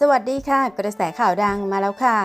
สวัสดีค่ะ กระแสข่าวดังมาแล้วค่ะ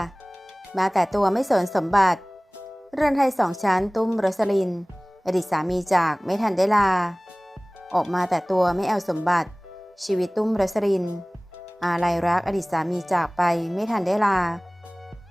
มาแต่ตัวไม่สนสมบัติ เรือนไทยสองชั้นตุ้มโรสลิน อดีตสามีจากไม่ทันได้ลา ออกมาแต่ตัวไม่เอาสมบัติ ชีวิตตุ้มโรสลิน อาลัยรักอดีตสามีจากไปไม่ทันได้ลา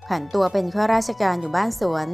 ผันตัวเป็นข้าราชการอยู่บ้านสวน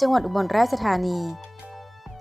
จังหวัดอุบลราชธานี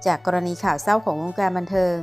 จากกรณีข่าวเศร้าของวงการบันเทิง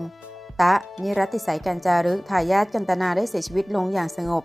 ตะนิรัติสัยกันจารึกทายาทกันตนาได้เสียชีวิตลงอย่างสงบ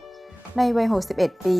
ในวัย 61 ปี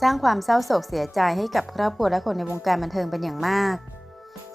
สร้างความเศร้าโศกเสียใจให้กับครอบครัวและคนในวงการบันเทิงเป็นอย่างมาก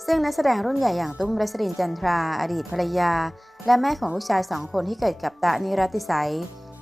ซึ่งนักแสดงรุ่นใหญ่อย่างตุ้มรัศรินจันทรา อดีตภรรยา และแม่ของลูกชายสองคนที่เกิดกับตะนิรัตติสัย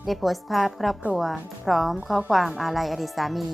ได้โพสต์ภาพครอบครัว พร้อมข้อความอาลัยอดีตสามี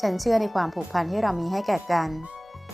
ฉันเชื่อในความผูกพันที่เรามีให้แก่กัน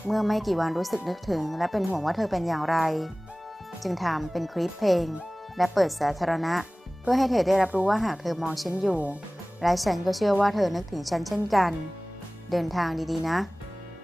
เมื่อไม่กี่วันรู้สึกนึกถึง และเป็นห่วงว่าเธอเป็นอย่างไร จึงทำเป็นคลิปเพลง และเปิดสาธารณะ เพื่อให้เธอได้รับรู้ว่าหากเธอมองฉันอยู่ และฉันก็เชื่อว่าเธอนึกถึงฉันเช่นกัน เดินทางดีๆนะ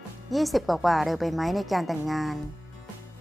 20 กว่าๆเร็วไปไหมในการแต่งงาน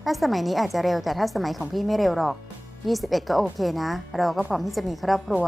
ถ้าสมัยนี้อาจจะเร็วแต่ถ้าสมัยของพี่ไม่เร็วหรอก 21 ก็โอเคนะ เราก็พร้อมที่จะมีครอบครัว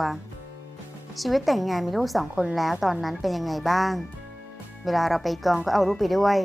ชีวิตแต่งงานมีลูกสองคนแล้วตอนนั้นเป็นยังไงบ้าง เวลาเราไปกองก็เอาลูกไปด้วย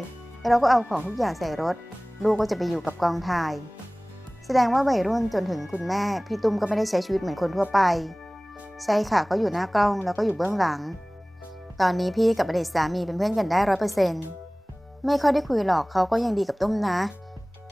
เราก็เอาของทุกอย่างใส่รถ ลูกก็จะไปอยู่กับกองถ่าย แสดงว่าวัยรุ่นจนถึงคุณแม่ พี่ตุ้มก็ไม่ได้ใช้ชีวิตเหมือนคนทั่วไป ใช่ค่ะก็อยู่หน้ากล้องแล้วก็อยู่เบื้องหลัง ตอนนี้พี่กับอดีตสามีเป็นเพื่อนกันได้ร้อยเปอร์เซ็นต์ไม่ค่อยได้คุยหรอกเขาก็ยังดีกับตุ้มนะ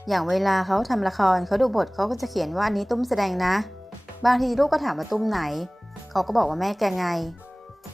อย่างเวลาเขาทำละครเขาดูบทเขาก็จะเขียนว่าอันนี้ตุ้มแสดงนะ บางทีลูกก็ถามว่าตุ้มไหน เขาก็บอกว่าแม่แกไง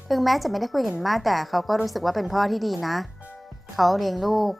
ถึงแม้จะไม่ได้คุยกันมากแต่เขาก็รู้สึกว่าเป็นพ่อที่ดีนะ เขาเลี้ยงลูก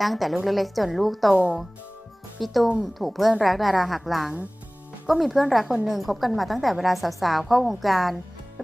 ตั้งแต่ลูกเล็กๆจนลูกโต พี่ตุ้มถูกเพื่อนรักดาราหักหลัง ก็มีเพื่อนรักคนหนึ่งคบกันมาตั้งแต่เวลาสาวๆเข้าวงการ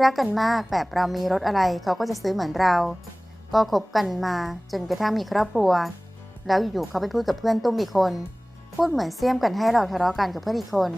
รักกันมากแบบเรามีรถอะไรเขาก็จะซื้อเหมือนเรา ก็คบกันมาจนกระทั่งมีครอบครัว แล้วอยู่ๆเขาไปพูดกับเพื่อนตุ้มอีกคน พูดเหมือนเสียมกันให้เราทะเลาะกันกับเพื่อนอีกคน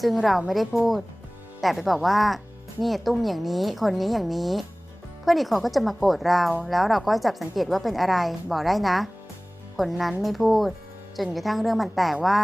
ซึ่งเราไม่ได้พูด แต่ไปบอกว่านี่ตุ้มอย่างนี้คนนี้อย่างนี้ เพื่อนอีกคนก็จะมาโกรธเรา แล้วเราก็จับสังเกตว่าเป็นอะไรบอกได้นะ คนนั้นไม่พูด จนกระทั่งเรื่องมันแตกว่า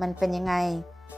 มันเป็นยังไง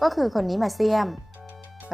ก็คือคนนี้มาเสี่ยม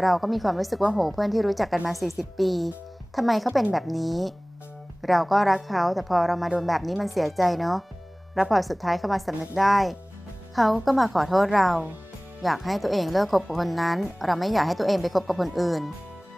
เราก็มีความรู้สึกว่าโหเพื่อนที่รู้จักกันมา 40 ปีทำไมเขาเป็นแบบนี้ เราก็รักเขาแต่พอเรามาโดนแบบนี้มันเสียใจเนาะแล้วพอสุดท้ายเขามาสำนึกได้เขาก็มาขอโทษเรา อยากให้ตัวเองเลิกคบกับคนนั้น เราไม่อยากให้ตัวเองไปคบกับคนอื่น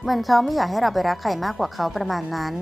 เหมือนเขาไม่อยากให้เราไปรักใครมากกว่าเขาประมาณนั้น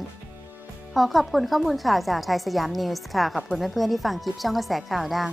ขอขอบคุณข้อมูลข่าวจากไทยสยามนิวส์ค่ะ ขอบคุณเพื่อนๆที่ฟังคลิปช่องกระแสข่าวดัง